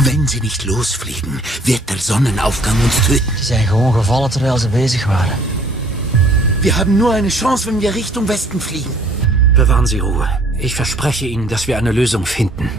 Wenn sie nicht losfliegen, wird der Sonnenaufgang uns töten. Die zijn gewoon gevallen terwijl ze bezig waren. Wir haben nur eine Chance, wenn wir Richtung Westen fliegen. Bewahren Sie Ruhe. Ich verspreche Ihnen, dass wir eine Lösung finden.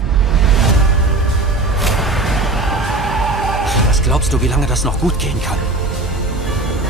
Was glaubst du, wie lange das noch gut gehen kann?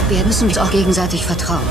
Wir müssen uns auch gegenseitig vertrauen.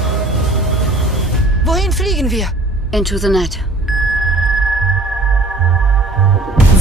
Wohin fliegen wir? Into the night.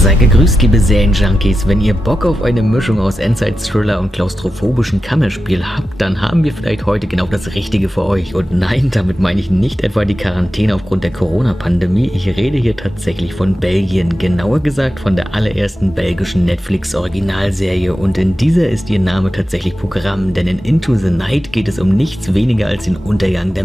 Sei gegrüßt, liebe Serienjunkies. Wenn ihr Bock auf eine Mischung aus Endzeit-Thriller und klaustrophobischen Kammerspiel habt, dann haben wir vielleicht heute genau das Richtige für euch. Und nein, damit meine ich nicht etwa die Quarantäne aufgrund der Corona-Pandemie. Ich rede hier tatsächlich von Belgien. Genauer gesagt von der allerersten belgischen Netflix-Originalserie. Und in dieser ist ihr Name tatsächlich Programm. Denn in Into the Night geht es um nichts weniger als den Untergang der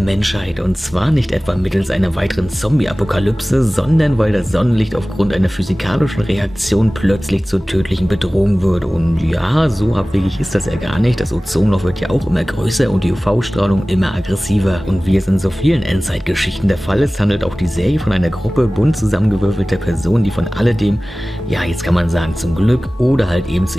Menschheit. Und zwar nicht etwa mittels einer weiteren Zombie-Apokalypse, sondern weil das Sonnenlicht aufgrund einer physikalischen Reaktion plötzlich zur tödlichen Bedrohung wird. Und ja, so abwegig ist das ja gar nicht. Das Ozonloch wird ja auch immer größer und die UV-Strahlung immer aggressiver. Und wie es in so vielen Endzeitgeschichten der Fall ist, handelt auch die Serie von einer Gruppe bunt zusammengewürfelter Personen, die von alledem, ja, jetzt kann man sagen, zum Glück oder halt eben zu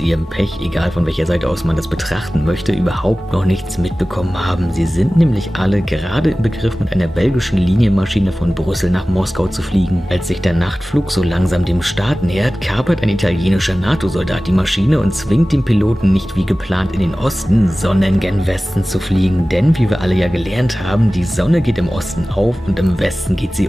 ihrem Pech, egal von welcher Seite aus man das betrachten möchte, überhaupt noch nichts mitbekommen haben. Sie sind nämlich alle gerade im Begriff, mit einer belgischen Linienmaschine von Brüssel nach Moskau zu fliegen. Als sich der Nachtflug so langsam dem Start nähert, nähert, kapert ein italienischer NATO-Soldat die Maschine und zwingt den Piloten nicht wie geplant in den Osten, sondern gen Westen zu fliegen. Denn wie wir alle ja gelernt haben, die Sonne geht im Osten auf und im Westen geht sie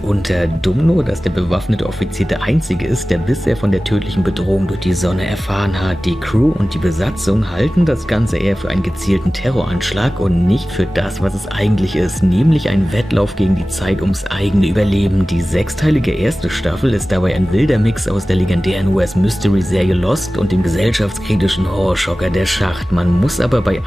unter. Dumm nur, dass der bewaffnete Offizier der einzige ist, der bisher von der tödlichen Bedrohung durch die Sonne erfahren hat. Die Crew und die Besatzung halten das Ganze eher für einen gezielten Terroranschlag und nicht für das, was es eigentlich ist, nämlich ein Wettlauf gegen die Zeit ums eigene Überleben. Die sechsteilige erste Staffel ist dabei ein wilder Mix aus der legendären legendären US-Mystery-Serie Lost und dem gesellschaftskritischen Horrorschocker Der Schacht. Man muss aber bei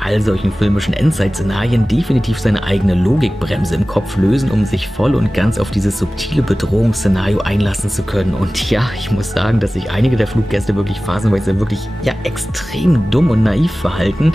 all solchen filmischen Endzeit-Szenarien definitiv seine eigene Logikbremse im Kopf lösen, um sich voll und ganz auf dieses subtile Bedrohungsszenario einlassen zu können. Und ja, ich muss sagen, dass sich einige der Fluggäste wirklich phasenweise wirklich ja extrem dumm und naiv verhalten.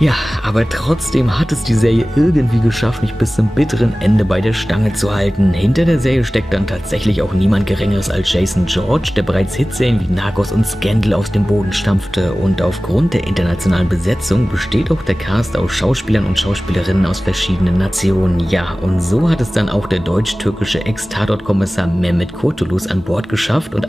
Ja, aber trotzdem hat es die Serie irgendwie geschafft, mich bis zum bitteren Ende bei der Stange zu halten. Hinter der Serie steckt dann tatsächlich auch niemand Geringeres als Jason George, der bereits Hitserien wie Narcos und Scandal aus dem Boden stampfte. Und aufgrund der internationalen Besetzung besteht auch der Cast aus Schauspielern und Schauspielerinnen aus verschiedenen Nationen. Ja, und so hat es dann auch der deutsch-türkische Ex-Tatort-Kommissar Mehmet Kurtulus an Bord geschafft und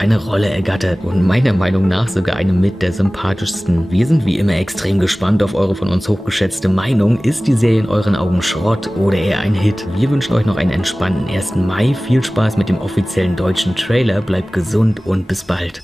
eine Rolle ergattert. Und meiner Meinung nach sogar eine mit der sympathischsten. Wir sind wie immer extrem gespannt auf eure von uns uns hochgeschätzte Meinung, ist die Serie in euren Augen Schrott oder eher ein Hit? Wir wünschen euch noch einen entspannten 1. Mai, viel Spaß mit dem offiziellen deutschen Trailer, bleibt gesund und bis bald.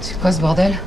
C'est quoi ce bordel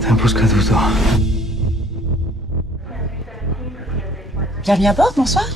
C'est un cadeau, toi. À bord, bonsoir.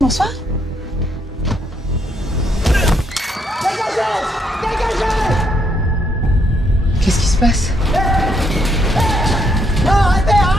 Bonsoir. Dégagez Dégagez Qu'est-ce qui se passe? Non, arrêtez hein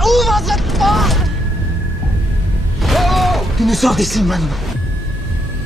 Ouvre cette porte Oh Tu nous sors d'ici maintenant.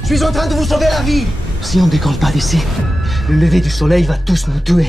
Je suis en train de vous sauver la vie Si on décolle pas d'ici, le lever du soleil va tous nous tuer.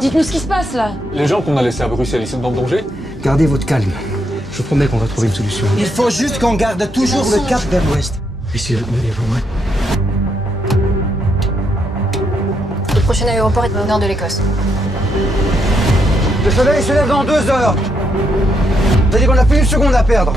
Dites-nous ce qui se passe là Les gens qu'on a laissés à Bruxelles, ils sont en danger Gardez votre calme. Je vous promets qu'on va trouver une solution. Il faut juste qu'on garde toujours le cap vers l'ouest. Monsieur, levez-vous, Le prochain aéroport est au nord de l'Écosse. Le soleil se lève dans deux heures C'est-à-dire qu'on n'a plus une seconde à perdre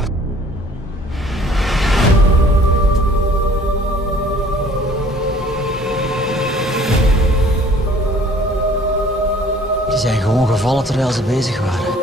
Die zijn gewoon gevallen terwijl ze bezig waren.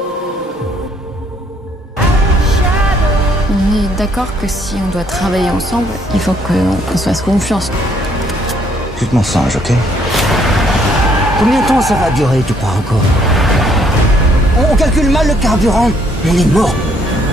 On est d'accord que si on doit travailler ensemble, il faut qu'on se fasse confiance. Tu te mensonge, ok? Combien de temps ça va durer, tu crois encore? On, on calcule mal le carburant, on est mort.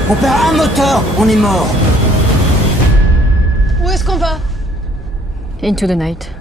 On perd un moteur, on est mort. Où est-ce qu'on va? Into the night.